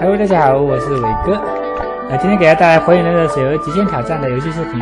嗨大家好，我是伟哥。啊，今天给大家带来《火影忍者手游极限挑战》的游戏视频。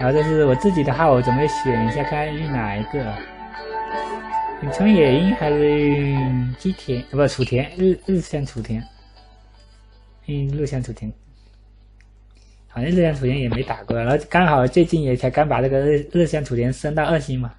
然后这是我自己的号，我准备选一下，看用哪一个。用春野樱还是用吉田？啊，不，雏田，日日向雏田。用日向雏田。好像日向雏田也没打过，然后刚好最近也才刚把这个日日向雏田升到二星嘛。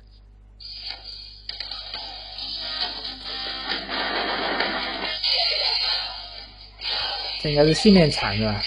这应该是训练场是吧？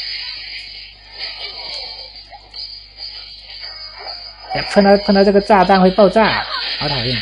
哎，碰到碰到这个炸弹会爆炸，好讨厌！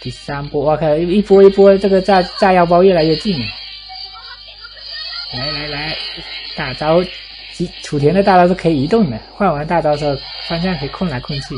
第三波，我靠，一波一波，这个炸炸药包越来越近。来来来，大招！楚田的大招是可以移动的，换完大招之后方向可以控来控去，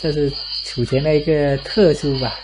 这是楚田的一个特殊吧。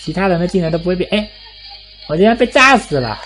其他人的技能都不会变。哎，我竟然被炸死了，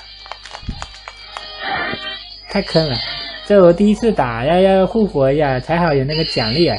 太坑了！这我第一次打，要要复活一下才好有那个奖励啊，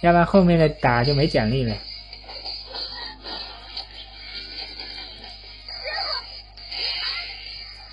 要不然后面的打就没奖励了。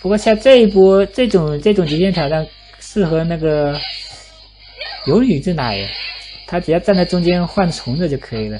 不过像这一波这种这种极限挑战。适合那个有女之奶，他只要站在中间换虫子就可以了。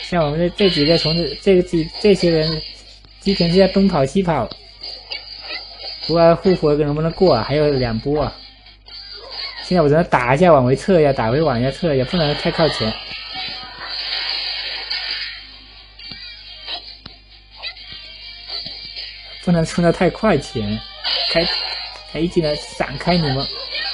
像我们这这几个虫子，这个这这些人，之前是要东跑西跑，不知道复活能不能过啊，还有两波啊。现在我只能打一下往回撤一下，打回往下撤一下，不能太靠前，不能冲的太快前，开。他一进来闪开你们，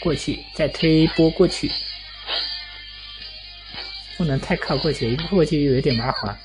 过去再推一波过去，不能太靠过去，一过去又有点麻烦。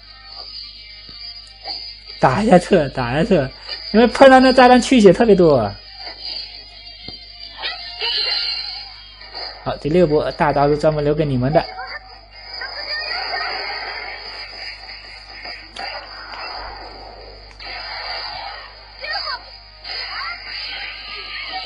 打一下撤，打一下撤，因为碰到那炸弹去血特别多。好，第六波大招是专门留给你们的。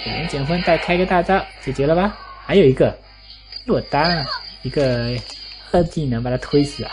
连减分再开个大招，解决了吧？还有一个落单，一个二技能把他推死啊！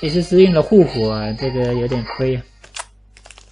这次是用了护火，这个有点亏啊，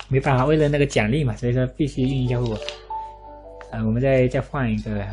没办法，为了那个奖励嘛，所以说必须用一下护火。啊，我们再再换一个，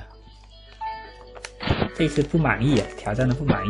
这次不满意，挑战的不满意。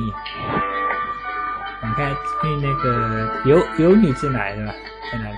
你看用那个有有女之奶是吧？在哪里？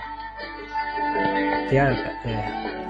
第二个，对。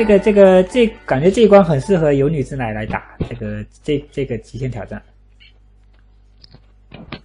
这个这个这感觉这一关很适合有女之奶来打这个这这个极限挑战，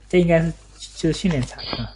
这应该是就是训练场啊。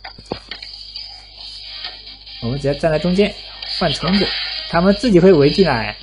我们只要站在中间放虫子，他们自己会围进来，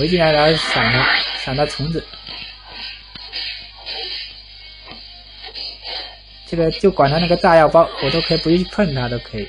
围进来然后闪他闪到虫子，这个就管他那个炸药包，我都可以不用去碰他都可以。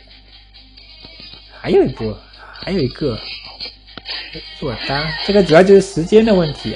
还有一波，还有一个。做单，这个主要就是时间的问题。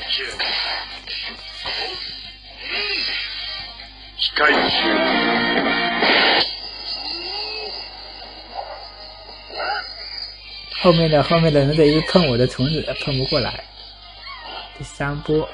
后面的后面的人得一直碰我的虫子，碰不过来。第三波，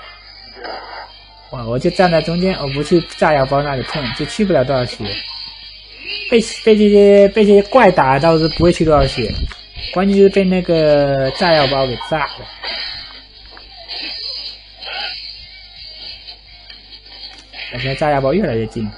哇！我就站在中间，我不去炸药包那里碰，就去不了多少血。被被这些被这些怪打倒是不会去多少血。关键是被那个炸药包给炸了，而且炸药包越来越近，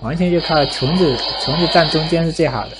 完全就靠虫子，虫子站中间是最好的，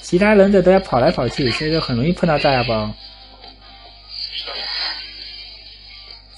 其他忍者都要跑来跑去，所以说很容易碰到炸药包。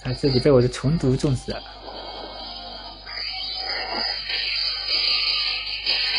他自己被我的虫毒中死了，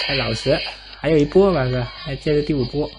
太老实。还有一波吧，哥，来接着第五波。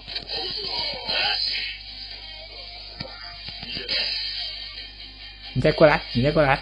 你再过来，你再过来，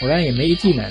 我刚才也没一技能。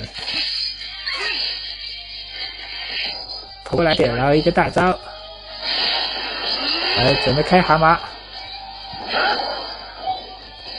跑过来点，然后一个大招，来准备开蛤蟆，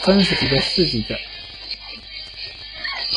分是几个是几个。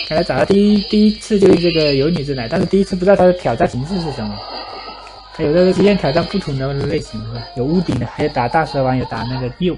看来找到第一第一次就用这个有女之奶，但是第一次不知道它的挑战形式是什么。有那个极限挑战不同的类型是吧有屋顶的还有打大蛇丸有打那个六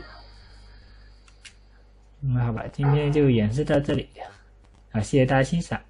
那好吧今天就演示到这里。啊谢谢大家欣赏。